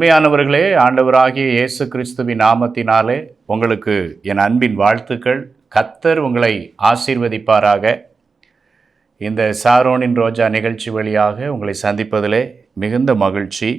அருமையானவர்களே ஆண்டவராகிய இயேசு கிறிஸ்துவின் நாமத்தினாலே உங்களுக்கு என் அன்பின் வாழ்த்துக்கள். கத்தர் உங்களை ஆசீர்வதிப்பாராக. இந்த சாரோனின் ரோஜா நிகழ்ச்சி வழியாக உங்களை சந்திப்பதிலே மிகுந்த மகிழ்ச்சி.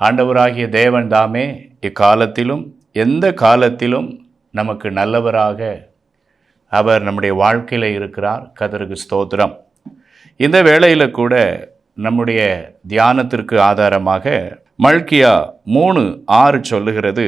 ஆண்டவராகிய தேவன் தாமே இக்காலத்திலும் எந்த காலத்திலும் நமக்கு நல்லவராக அவர் நம்முடைய வாழ்க்கையில் இருக்கிறார். கதருக்கு ஸ்தோத்திரம். இந்த வேளையில் கூட நம்முடைய தியானத்திற்கு ஆதாரமாக மல்கியா மூணு ஆறு சொல்லுகிறது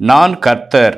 நான் கர்த்தர்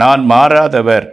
நான் மாறாதவர்.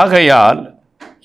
ஆகையால்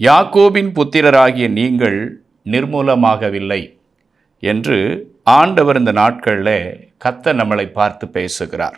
யாக்கோபின் புத்திரராகிய நீங்கள் நிர்மூலமாகவில்லை என்று ஆண்டவர் இந்த நாட்களில் கர்த்தர் நம்மளை பார்த்து பேசுகிறார்.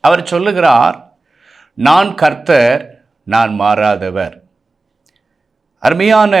அவர் சொல்லுகிறார் நான் கர்த்தர் நான் மாறாதவர். அருமையான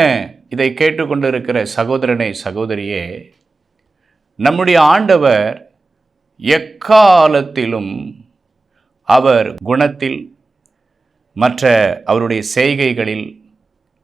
இதை கேட்டுக்கொண்டிருக்கிற சகோதரனே சகோதரியே நம்முடைய ஆண்டவர் எக்காலத்திலும் அவர் குணத்தில் மற்ற அவருடைய செய்கைகளில்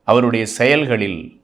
அவருடைய செயல்களில்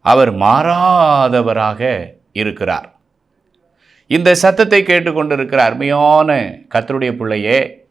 அவர் மாறாதவராக இருக்கிறார். இந்த சத்தத்தை கேட்டுக்கொண்டிருக்கிற அருமையான கத்தருடைய பிள்ளையே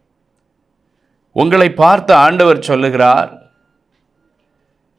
உங்களை பார்த்து ஆண்டவர் சொல்லுகிறார்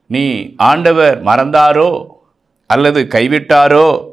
நீ ஆண்டவர் மறந்தாரோ அல்லது கைவிட்டாரோ?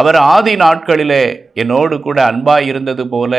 அவர் ஆதி நாட்களிலே என்னோடு கூட அன்பாய் இருந்தது போல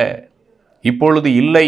இப்பொழுது இல்லை.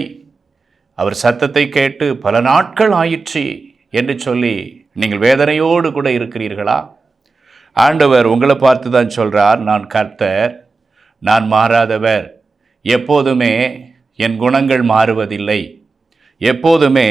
அவர் சத்தத்தை கேட்டு பல நாட்கள் ஆயிற்று என்று சொல்லி நீங்கள் வேதனையோடு கூட இருக்கிறீர்களா? ஆண்டவர் உங்களை பார்த்து தான் சொல்கிறார் நான் கர்த்தர் நான் மாறாதவர் எப்போதுமே என் குணங்கள் மாறுவதில்லை எப்போதுமே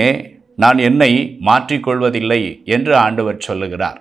நான் என்னை மாற்றிக்கொள்வதில்லை என்று ஆண்டவர் சொல்லுகிறார்.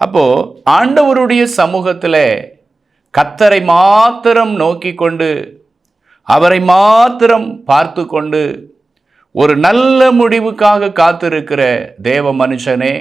அப்போது ஆண்டவருடைய சமூகத்தில் கத்தரை மாத்திரம் நோக்கி கொண்டு அவரை மாத்திரம் பார்த்து கொண்டு ஒரு நல்ல முடிவுக்காக காத்திருக்கிற தேவ மனுஷனே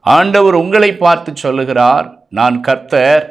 ஆண்டவர் உங்களை பார்த்து சொல்லுகிறார் நான் கர்த்தர்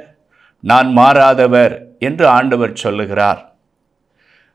நான் மாறாதவர் என்று ஆண்டவர் சொல்லுகிறார்.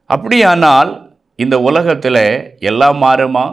அப்படியானால் இந்த உலகத்தில் எல்லாம் மாறுமா?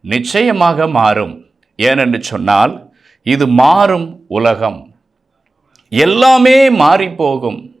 நிச்சயமாக மாறும். ஏனென்று சொன்னால் இது மாறும் உலகம். எல்லாமே மாறி போகும்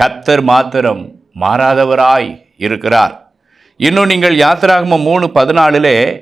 கத்தர் மாத்திரம் மாறாதவராய் இருக்கிறார். இன்னும் நீங்கள் யாத்திராகம மூணு பதினாலிலே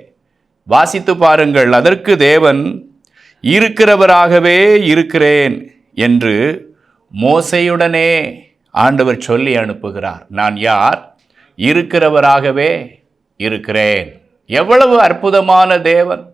வாசித்து பாருங்கள். அதற்கு தேவன் இருக்கிறவராகவே இருக்கிறேன் என்று மோசையுடனே ஆண்டவர் சொல்லி அனுப்புகிறார். நான் யார்? இருக்கிறவராகவே இருக்கிறேன். எவ்வளவு அற்புதமான தேவன்.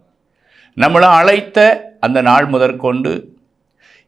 நம்மளை அழைத்த அந்த நாள் முதற்கொண்டு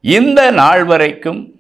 இந்த நாள் வரைக்கும்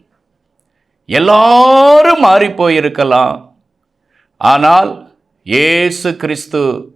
எல்லாரும் மாறிப்போயிருக்கலாம். ஆனால் இயேசு கிறிஸ்து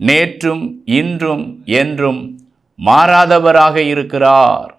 நேற்றும் இன்றும் என்றும் மாறாதவராக இருக்கிறார்.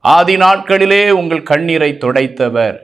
ஆதி நாட்களிலே உங்கள் கண்ணீரை துடைத்தவர்.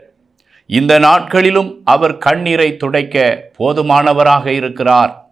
இந்த நாட்களிலும் அவர் கண்ணீரை துடைக்க போதுமானவராக இருக்கிறார்.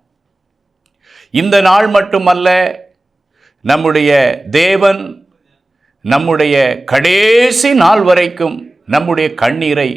இந்த நாள் மட்டுமல்ல நம்முடைய தேவன் நம்முடைய கடைசி நாள் வரைக்கும் நம்முடைய கண்ணீரை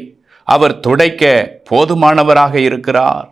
அவர் துடைக்க போதுமானவராக இருக்கிறார்.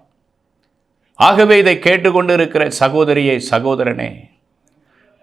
ஆகவே இதை கேட்டுக்கொண்டிருக்கிற சகோதரியே சகோதரனே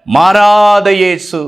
மாறாத இயேசு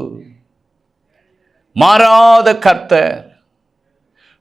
மாறாத கர்த்தர்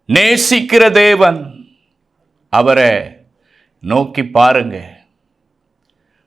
நேசிக்கிற தேவன் அவரை நோக்கி பாருங்க.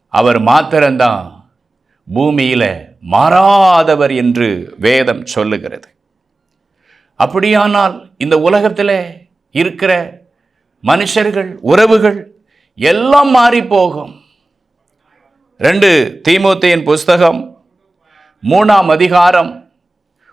அவர் மாத்திரம்தான் பூமியில் மாறாதவர் என்று வேதம் சொல்லுகிறது. அப்படியானால் இந்த உலகத்தில் இருக்கிற மனுஷர்கள் உறவுகள் எல்லாம் மாறி போகும் ரெண்டு தீமோத்தையின் புஸ்தகம் மூணாம் அதிகாரம்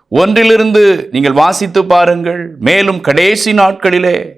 ஒன்றிலிருந்து நீங்கள் வாசித்து பாருங்கள். மேலும் கடைசி நாட்களிலே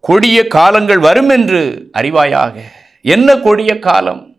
கொடிய காலங்கள் வரும் என்று அறிவாயாக. என்ன கொடிய காலம்?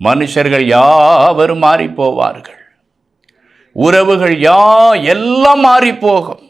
மனுஷர்கள் யாவரும் மாறி போவார்கள் உறவுகள் யா எல்லாம் மாறி போகும்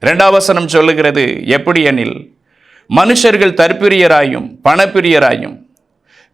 இரண்டாம் வசனம் சொல்லுகிறது எப்படி எனில் மனுஷர்கள் தற்பிரியராயும் பணப்பிரியராயும்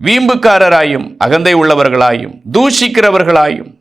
வீம்புக்காரராயும் அகந்தை உள்ளவர்களாயும் தூஷிக்கிறவர்களாயும்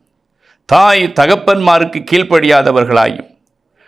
தாய் தகப்பன்மாருக்கு கீழ்ப்படியாதவர்களாயும்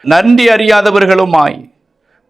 நன்றி அறியாதவர்களுமாய்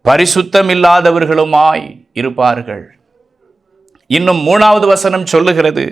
பரிசுத்தமில்லாதவர்களுமாய் இருப்பார்கள். இன்னும் மூணாவது வசனம் சொல்லுகிறது.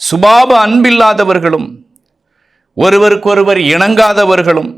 சுபாப அன்பில்லாதவர்களும் ஒருவருக்கொருவர் இணங்காதவர்களும்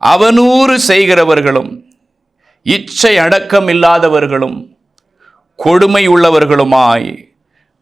அவனூறு செய்கிறவர்களும் இச்சை அடக்கம் இல்லாதவர்களும் கொடுமை உள்ளவர்களுமாய்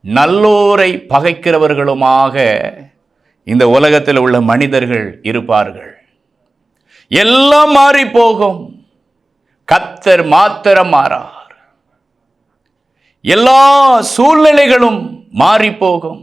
நல்லோரை பகைக்கிறவர்களுமாக இந்த உலகத்தில் உள்ள மனிதர்கள் இருப்பார்கள். எல்லாம் மாறி போகும் கத்தர் மாத்திரம் மாறா எல்லா சூழ்நிலைகளும் மாறி போகும்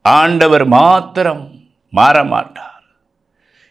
ஆண்டவர் மாத்திரம் மாற மாட்டார்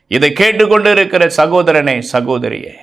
இதை கேட்டுக்கொண்டு இருக்கிற சகோதரனே சகோதரியே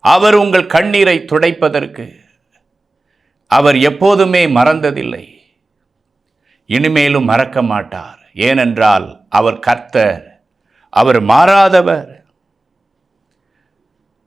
அவர் உங்கள் கண்ணீரை துடைப்பதற்கு அவர் எப்போதுமே மறந்ததில்லை. இனிமேலும் மறக்க மாட்டார். ஏனென்றால் அவர் கர்த்தர் அவர் மாறாதவர்.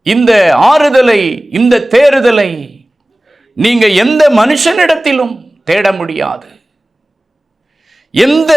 இந்த ஆறுதலை இந்த தேறுதலை நீங்கள் எந்த மனுஷனிடத்திலும் தேட முடியாது. எந்த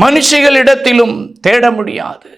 மனுஷிகளிடத்திலும் தேட முடியாது.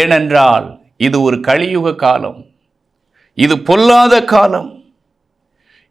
ஏனென்றால் இது ஒரு கலியுக காலம். இது பொல்லாத காலம்.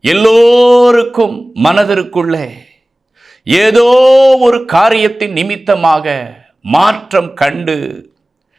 எல்லோருக்கும் மனதிற்குள்ளே ஏதோ ஒரு காரியத்தின் நிமித்தமாக மாற்றம் கண்டு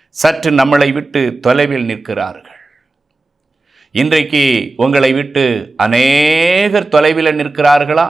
சற்று நம்மளை விட்டு தொலைவில் நிற்கிறார்கள். இன்றைக்கு உங்களை விட்டு அநேகர் தொலைவில் நிற்கிறார்களா?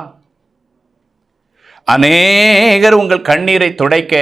அநேகர் உங்கள் கண்ணீரை துடைக்க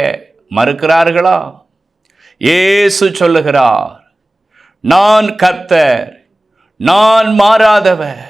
மறுக்கிறார்களா? இயேசு சொல்லுகிறார் நான் கர்த்தர் நான் மாறாதவர்.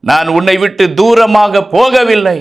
நான் உன்னை விட்டு தூரமாக போகவில்லை.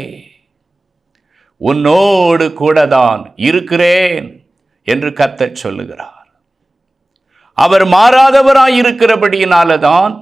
உன்னோடு கூட தான் இருக்கிறேன் என்று கர்த்தர் சொல்லுகிறார். அவர் மாறாதவராயிருக்கிறபடியினால தான்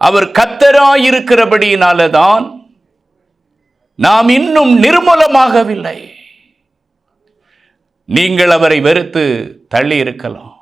அவர் கத்தராயிருக்கிறபடியினால தான் நாம் இன்னும் நிர்மூலமாகவில்லை. நீங்கள் அவரை வெறுத்து தள்ளி இருக்கலாம்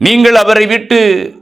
நீங்கள் அவரை விட்டு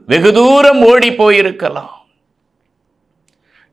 வெகு தூரம் ஓடி போயிருக்கலாம்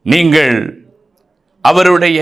நீங்கள் அவருடைய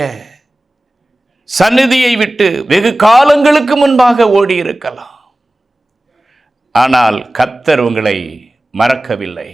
சந்நிதியை விட்டு வெகு காலங்களுக்கு முன்பாக ஓடி இருக்கலாம் ஆனால் கத்தர் உங்களை மறக்கவில்லை.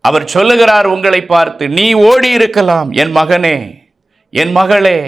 அவர் சொல்லுகிறார் உங்களை பார்த்து நீ ஓடி இருக்கலாம் என் மகனே என் மகளே.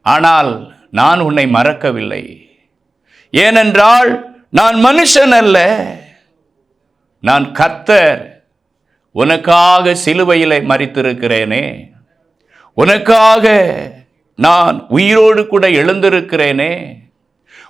ஆனால் நான் உன்னை மறக்கவில்லை. ஏனென்றால் நான் மனுஷன் அல்ல. நான் கத்தர் உனக்காக சிலுவையிலே மறித்திருக்கிறேனே உனக்காக நான் உயிரோடு கூட எழுந்திருக்கிறேனே.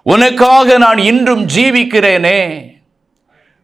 உனக்காக நான் இன்றும் ஜீவிக்கிறேனே.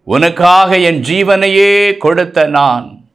உனக்காக என் ஜீவனையே கொடுத்த நான்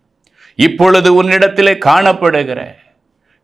இப்பொழுது உன்னிடத்திலே காணப்படுகிற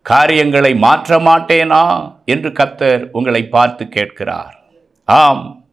காரியங்களை மாற்ற மாட்டேனா? என்று கத்தர் உங்களை பார்த்து கேட்கிறார். ஆம்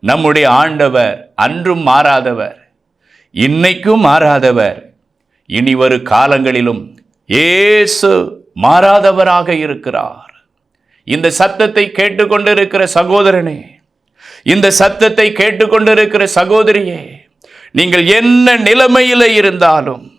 நம்முடைய ஆண்டவர் அன்றும் மாறாதவர் இன்னைக்கும் மாறாதவர் இனி வரும் காலங்களிலும் ஏசு மாறாதவராக இருக்கிறார். இந்த சத்தத்தை கேட்டுக்கொண்டிருக்கிற சகோதரனே இந்த சத்தத்தை கேட்டுக்கொண்டிருக்கிற சகோதரியே நீங்கள் என்ன நிலைமையில் இருந்தாலும்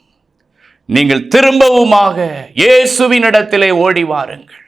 நீங்கள் திரும்பவுமாக இயேசுவினிடத்திலே ஓடி வாருங்கள்.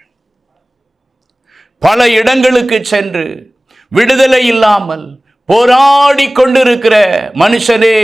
பல இடங்களுக்கு சென்று விடுதலை இல்லாமல் போராடி கொண்டிருக்கிற மனுஷனே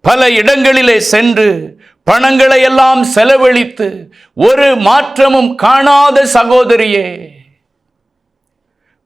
பல இடங்களிலே சென்று பணங்களை எல்லாம் செலவழித்து ஒரு மாற்றமும் காணாத சகோதரியே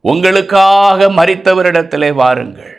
உங்களுக்காக மறித்தவரிடத்திலே வாருங்கள்.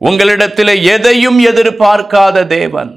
உங்களிடத்தில் எதையும் எதிர்பார்க்காத தேவன்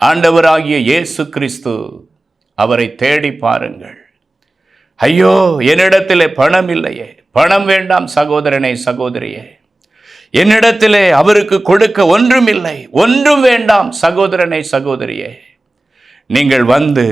ஆண்டவராகிய இயேசு கிறிஸ்து அவரை தேடி பாருங்கள். ஐயோ என்னிடத்தில் பணம் இல்லையே பணம் வேண்டாம் சகோதரனே சகோதரியே. என்னிடத்திலே அவருக்கு கொடுக்க ஒன்றும் இல்லை ஒன்றும் வேண்டாம் சகோதரனே சகோதரியே. நீங்கள் வந்து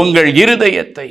உங்கள் இருதயத்தை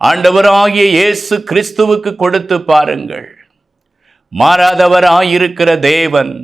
ஆண்டவராகிய இயேசு கிறிஸ்துவுக்கு கொடுத்து பாருங்கள். மாறாதவராயிருக்கிற தேவன்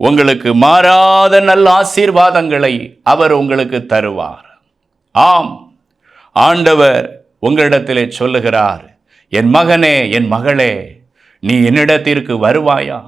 உங்களுக்கு மாறாத நல்ல ஆசீர்வாதங்களை அவர் உங்களுக்கு தருவார். ஆம் ஆண்டவர் உங்களிடத்திலே சொல்லுகிறார் என் மகனே என் மகளே நீ என்னிடத்திற்கு வருவாயா?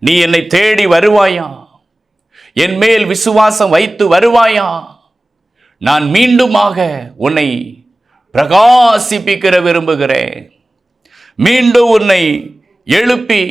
நீ என்னை தேடி வருவாயா? என் மேல் விசுவாசம் வைத்து வருவாயா? நான் மீண்டுமாக உன்னை பிரகாசிப்பிக்கிற விரும்புகிறேன். மீண்டும் உன்னை எழுப்பி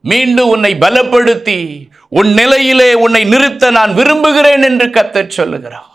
மீண்டும் உன்னை பலப்படுத்தி உன் நிலையிலே உன்னை நிறுத்த நான் விரும்புகிறேன் என்று கத்தச் சொல்லுகிறார்.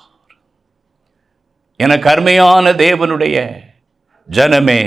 எனக்கு அருமையான தேவனுடைய ஜனமே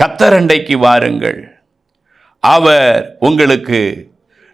கத்தரண்டைக்கு வாருங்கள். அவர் உங்களுக்கு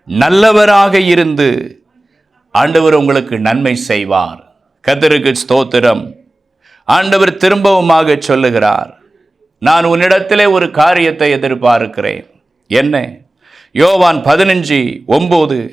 நல்லவராக இருந்து ஆண்டவர் உங்களுக்கு நன்மை செய்வார். கத்தருக்கு ஸ்தோத்திரம். ஆண்டவர் திரும்பவுமாக சொல்லுகிறார் நான் உன்னிடத்திலே ஒரு காரியத்தை எதிர்பார்க்கிறேன். என்ன? யோவான் பதினஞ்சு ஒம்பது.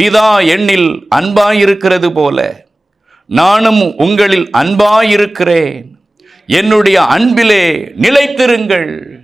பிதா எண்ணில் அன்பாயிருக்கிறது போல நானும் உங்களில் அன்பாயிருக்கிறேன். என்னுடைய அன்பிலே நிலைத்திருங்கள்.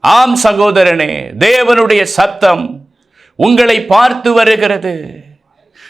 ஆம் சகோதரனே தேவனுடைய சத்தம் உங்களை பார்த்து வருகிறது.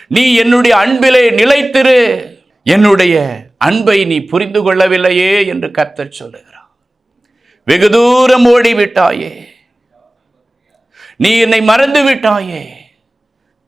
நீ என்னுடைய அன்பிலே நிலைத்திரு. என்னுடைய அன்பை நீ புரிந்து கொள்ளவில்லையே என்று கர்த்தர் சொல்லுகிறார். வெகு தூரம் ஓடிவிட்டாயே. நீ என்னை மறந்து விட்டாயே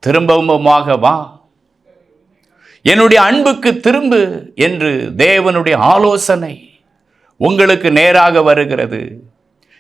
திரும்பவுமாக வா. என்னுடைய அன்புக்கு திரும்பு என்று தேவனுடைய ஆலோசனை உங்களுக்கு நேராக வருகிறது.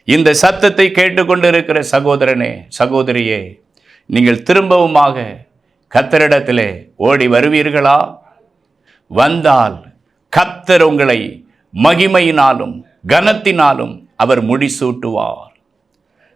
இந்த சத்தத்தை கேட்டுக்கொண்டிருக்கிற சகோதரனே சகோதரியே நீங்கள் திரும்பவுமாக கத்தரிடத்திலே ஓடி வருவீர்களா? வந்தால் கத்தர் உங்களை மகிமையினாலும் கனத்தினாலும் அவர் முடிசூட்டுவார்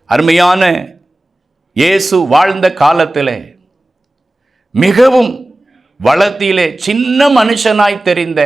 அருமையான இயேசு வாழ்ந்த காலத்தில் மிகவும் வளத்திலே சின்ன மனுஷனாய் தெரிந்த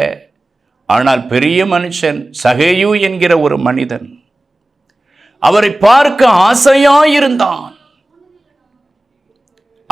ஆனால் பெரிய மனுஷன் சகையு என்கிற ஒரு மனிதன். அவரை பார்க்க ஆசையாயிருந்தான்.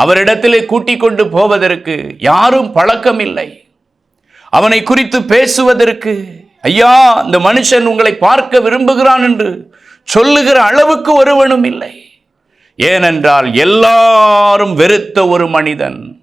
அவரிடத்திலே கூட்டிக் கொண்டு போவதற்கு யாரும் பழக்கம் இல்லை அவனை குறித்து பேசுவதற்கு ஐயா இந்த மனுஷன் உங்களை பார்க்க விரும்புகிறான் என்று சொல்லுகிற அளவுக்கு ஒருவனும் இல்லை. ஏனென்றால் எல்லாரும் வெறுத்த ஒரு மனிதன்.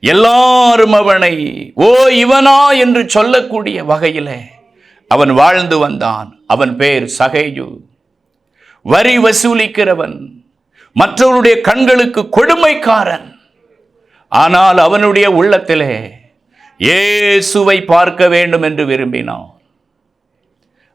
எல்லாரும் அவனை ஓ இவனா என்று சொல்லக்கூடிய வகையிலே அவன் வாழ்ந்து வந்தான். அவன் பேர் சகையு. வரி வசூலிக்கிறவன். மற்றவருடைய கண்களுக்கு கொடுமைக்காரன். ஆனால் அவனுடைய உள்ளத்திலே இயேசுவை பார்க்க வேண்டும் என்று விரும்பினான்.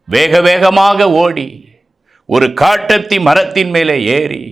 வேக வேகமாக ஓடி ஒரு காட்டத்தி மரத்தின் மேலே ஏறி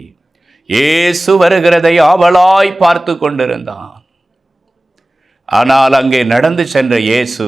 இயேசு வருகிறதை ஆவலாய் பார்த்து கொண்டிருந்தான். ஆனால் அங்கே நடந்து சென்ற இயேசு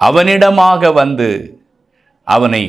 அவனிடமாக வந்து அவனை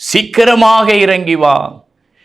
சீக்கிரமாக இறங்கி வா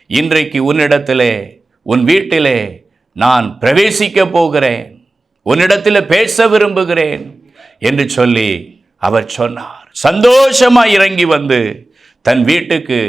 இன்றைக்கு உன்னிடத்திலே உன் வீட்டிலே நான் பிரவேசிக்க போகிறேன். உன்னிடத்தில் பேச விரும்புகிறேன் என்று சொல்லி அவர் சொன்னார். சந்தோஷமா இறங்கி வந்து தன் வீட்டுக்கு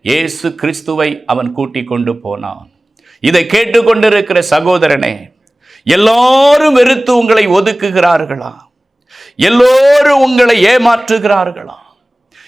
இயேசு கிறிஸ்துவை அவன் கூட்டி கொண்டு போனான். இதை கேட்டுக்கொண்டிருக்கிற சகோதரனே எல்லோரும் வெறுத்து உங்களை ஒதுக்குகிறார்களா? எல்லோரும் உங்களை ஏமாற்றுகிறார்களா?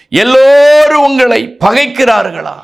எல்லோரும் உங்களை பகைக்கிறார்களா?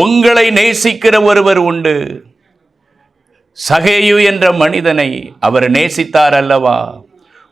உங்களை நேசிக்கிற ஒருவர் உண்டு. சகேயு என்ற மனிதனை அவர் நேசித்தார் அல்லவா?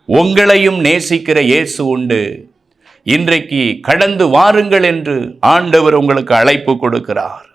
உங்களையும் நேசிக்கிற இயேசு உண்டு. இன்றைக்கு கடந்து வாருங்கள் என்று ஆண்டவர் உங்களுக்கு அழைப்பு கொடுக்கிறார்.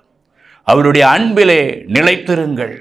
அவருடைய அன்பிலே நிலைத்திருங்கள்.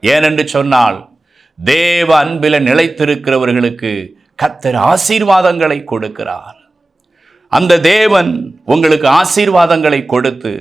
ஏனென்று சொன்னால் தேவ அன்பில நிலைத்திருக்கிறவர்களுக்கு கத்தர் ஆசீர்வாதங்களை கொடுக்கிறார். அந்த தேவன் உங்களுக்கு ஆசீர்வாதங்களை கொடுத்து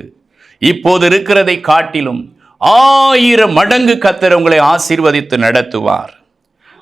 இப்போது இருக்கிறதை காட்டிலும் ஆயிரம் மடங்கு கத்தர் உங்களை ஆசீர்வதித்து நடத்துவார்.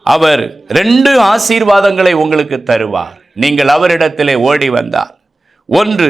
அவர் ரெண்டு ஆசீர்வாதங்களை உங்களுக்கு தருவார். நீங்கள் அவரிடத்திலே ஓடி வந்தார் ஒன்று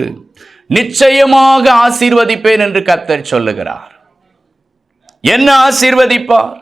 நிச்சயமாக ஆசீர்வதிப்பேன் என்று கத்தர் சொல்லுகிறார். என்ன ஆசீர்வதிப்பார்?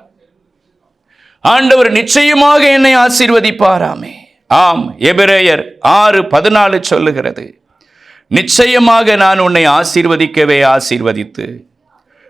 ஆண்டவர் நிச்சயமாக என்னை ஆசீர்வதிப்பாராமே. ஆம் எபிரேயர் ஆறு பதினாலு சொல்லுகிறது. நிச்சயமாக நான் உன்னை ஆசீர்வதிக்கவே ஆசீர்வதித்து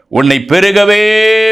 உன்னை பெருகவே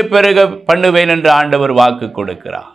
பெருக பண்ணுவேன் என்று ஆண்டவர் வாக்கு கொடுக்கிறார்.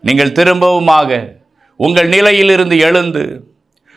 நீங்கள் திரும்பவுமாக உங்கள் நிலையிலிருந்து எழுந்து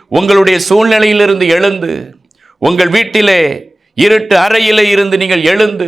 உங்களுடைய சூழ்நிலையிலிருந்து எழுந்து உங்கள் வீட்டிலே இருட்டு அறையிலே இருந்து நீங்கள் எழுந்து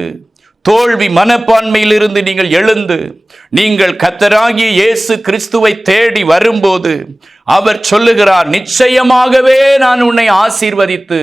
தோல்வி மனப்பான்மையிலிருந்து நீங்கள் எழுந்து நீங்கள் கத்தராகிய இயேசு கிறிஸ்துவை தேடி வரும்போது அவர் சொல்லுகிறார் நிச்சயமாகவே நான் உன்னை ஆசீர்வதித்து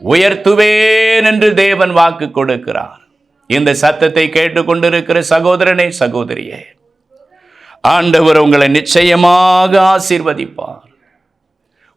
உயர்த்துவேன் என்று தேவன் வாக்கு கொடுக்கிறார். இந்த சத்தத்தை கேட்டுக்கொண்டிருக்கிற சகோதரனே சகோதரியே ஆண்டவர் உங்களை நிச்சயமாக ஆசீர்வதிப்பார்.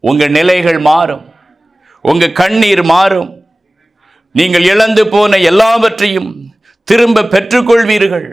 உங்கள் நிலைகள் மாறும் உங்கள் கண்ணீர் மாறும். நீங்கள் இழந்து போன எல்லாவற்றையும் திரும்ப பெற்றுக்கொள்வீர்கள்.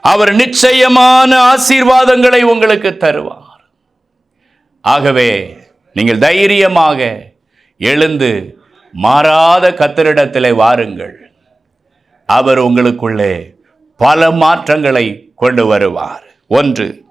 அவர் நிச்சயமான ஆசீர்வாதங்களை உங்களுக்கு தருவார். ஆகவே நீங்கள் தைரியமாக எழுந்து மாறாத கத்தரிடத்தில் வாருங்கள். அவர் உங்களுக்குள்ளே பல மாற்றங்களை கொண்டு வருவார். ஒன்று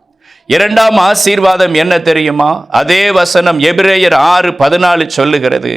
இரண்டாம் ஆசீர்வாதம் என்ன தெரியுமா? அதே வசனம் எபிரேயர் ஆறு பதினாலு சொல்லுகிறது.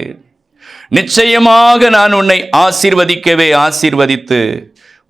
நிச்சயமாக நான் உன்னை ஆசீர்வதிக்கவே ஆசீர்வதித்து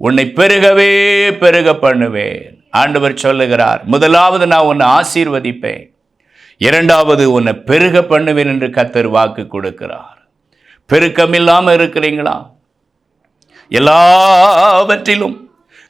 உன்னை பெருகவே பெருக பண்ணுவேன். ஆண்டவர் சொல்லுகிறார் முதலாவது நான் உன்னை ஆசீர்வதிப்பேன். இரண்டாவது உன்னை பெருக பண்ணுவேன் என்று கத்தர் வாக்கு கொடுக்கிறார். பெருக்கம் இல்லாமல் இருக்கிறீங்களா? எல்லாவற்றிலும்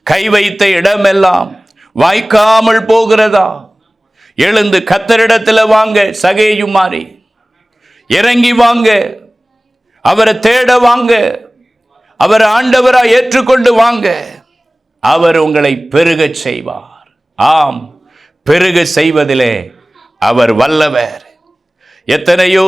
கை வைத்த இடமெல்லாம் வாய்க்காமல் போகிறதா? எழுந்து கத்தரிடத்தில் வாங்க சகையுமாறி இறங்கி வாங்க அவரை தேட வாங்க. அவர் ஆண்டவராக ஏற்றுக்கொண்டு வாங்க. அவர் உங்களை பெருக செய்வார். ஆம் பெருக செய்வதிலே அவர் வல்லவர். எத்தனையோ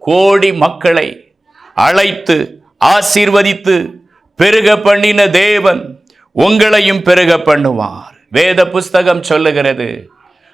கோடி மக்களை அழைத்து ஆசீர்வதித்து பெருக பண்ணின தேவன் உங்களையும் பெருக பண்ணுவார். வேத புஸ்தகம் சொல்லுகிறது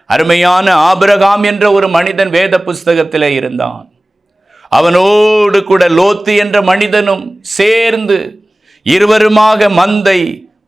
அருமையான ஆபிரகாம் என்ற ஒரு மனிதன் வேத புஸ்தகத்திலே இருந்தான். அவனோடு கூட லோத்து என்ற மனிதனும் சேர்ந்து இருவருமாக மந்தை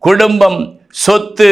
குடும்பம் சொத்து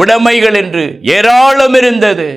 உடைமைகள் என்று ஏராளம் இருந்தது.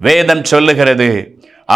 வேதம் சொல்லுகிறது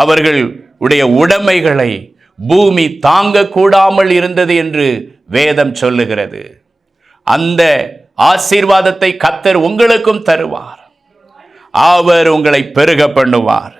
அவர்கள் உடைய உடைமைகளை பூமி தாங்கக்கூடாமல் இருந்தது என்று வேதம் சொல்லுகிறது. அந்த ஆசீர்வாதத்தை கத்தர் உங்களுக்கும் தருவார். அவர் உங்களை பெருக பண்ணுவார்.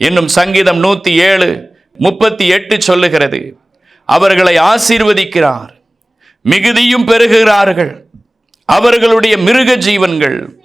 இன்னும் சங்கீதம் நூற்றி ஏழு முப்பத்தி எட்டு சொல்லுகிறது அவர்களை ஆசீர்வதிக்கிறார் மிகுதியும் பெறுகிறார்கள் அவர்களுடைய மிருக ஜீவன்கள்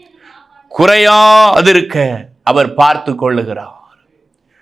குறையாதிருக்க அவர் பார்த்து கொள்ளுகிறார்.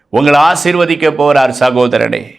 உங்களை ஆசீர்வதிக்க போறார் சகோதரனே.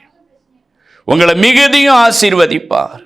உங்களை மிகுதியும் ஆசீர்வதிப்பார்.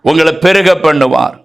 உங்களை பெருக பண்ணுவார்.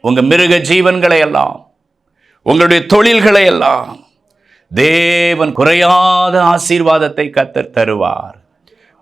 உங்கள் மிருக ஜீவன்களை எல்லாம் உங்களுடைய தொழில்களை எல்லாம் தேவன் குறையாத ஆசீர்வாதத்தை கத்தர் தருவார்.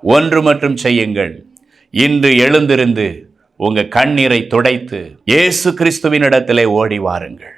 ஒன்று மட்டும் செய்யுங்கள். இன்று எழுந்திருந்து உங்கள் கண்ணீரை துடைத்து இயேசு கிறிஸ்துவினிடத்திலே ஓடி வாருங்கள்.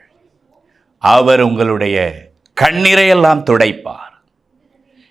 அவர் உங்களுடைய கண்ணீரையெல்லாம் துடைப்பார்.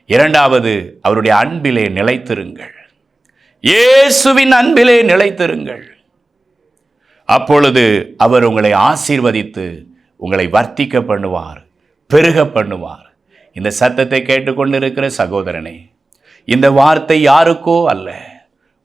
இரண்டாவது அவருடைய அன்பிலே நிலைத்திருங்கள். இயேசுவின் அன்பிலே நிலைத்திருங்கள். அப்பொழுது அவர் உங்களை ஆசீர்வதித்து உங்களை வர்த்திக்க பண்ணுவார். பெருக பண்ணுவார். இந்த சத்தத்தை கேட்டுக்கொண்டிருக்கிற சகோதரனே இந்த வார்த்தை யாருக்கோ அல்ல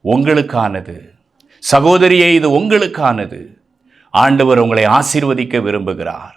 உங்களுக்கானது. சகோதரியே இது உங்களுக்கானது. ஆண்டவர் உங்களை ஆசீர்வதிக்க விரும்புகிறார்.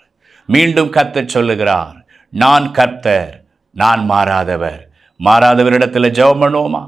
மீண்டும் கர்த்தர் சொல்லுகிறார் நான் கர்த்தர் நான் மாறாதவர். மாறாதவரிடத்தில் ஜெபம் பண்ணுவோமா?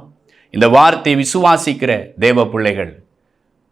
இந்த வார்த்தையை விசுவாசிக்கிற தேவ பிள்ளைகள்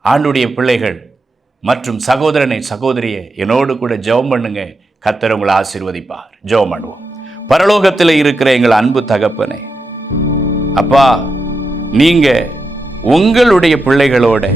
ஆண்டுடைய பிள்ளைகள் மற்றும் சகோதரனை சகோதரியை என்னோடு கூட ஜெபம் பண்ணுங்கள் கத்தர் உங்களை ஆசீர்வதிப்பார். ஜோ பண்ணுவோம் பரலோகத்தில் இருக்கிற எங்கள் அன்பு தகப்பனே அப்பா நீங்க உங்களுடைய பிள்ளைகளோட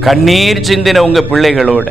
கண்ணீர் சிந்தின உங்க பிள்ளைகளோட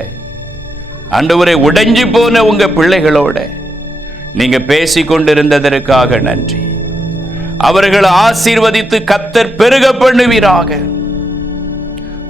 ஆண்டவரை உடைஞ்சு போன உங்க பிள்ளைகளோட நீங்க பேசி கொண்டிருந்ததற்காக நன்றி. அவர்களை ஆசீர்வதித்து கத்தர் பெருக பண்ணுவீராக.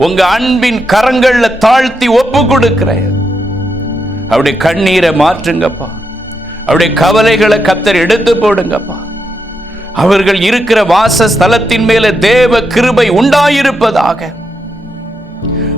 உங்க அன்பின் கரங்கள்ல தாழ்த்தி ஒப்பு கொடுக்கிறேன். அவருடைய கண்ணீரை மாற்றுங்கப்பா. அவருடைய கவலைகளை கத்தர் எடுத்து போடுங்கப்பா. அவர்கள் இருக்கிற வாசஸ்தலத்தின் மேல தேவ கிருபை உண்டாயிருப்பதாக.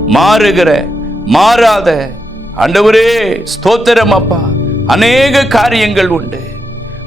மாறுகிற மாறாத அண்டவரே ஸ்தோத்திரம் அப்பா. அநேக காரியங்கள் உண்டு.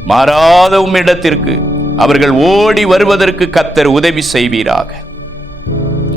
மாறாத உம்மிடத்திற்கு அவர்கள் ஓடி வருவதற்கு கத்தர் உதவி செய்வீராக.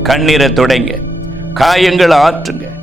கண்ணீரை தொடங்க காயங்களை ஆற்றுங்க.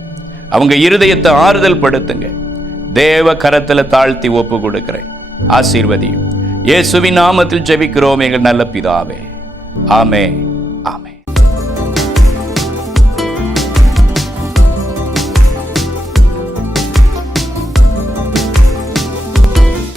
அவங்க இருதயத்தை ஆறுதல் படுத்துங்க. தேவ கரத்துல தாழ்த்தி ஒப்பு கொடுக்கிறேன். ஆசீர்வதியும். இயேசுவின் நாமத்தில் ஜெபிக்கிறோம் எங்கள் நல்ல பிதாவே. ஆமே ஆமே